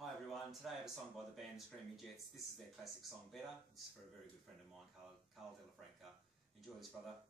Hi everyone, today I have a song by the band Screaming Jets. This is their classic song, Better. This is for a very good friend of mine, Carl, Carl Delafranca. Enjoy this, brother.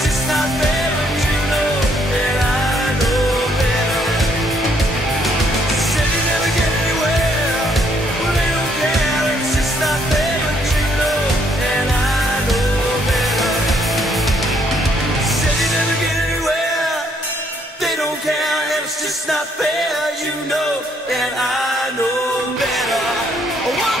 it's just not fair. You know and I know better.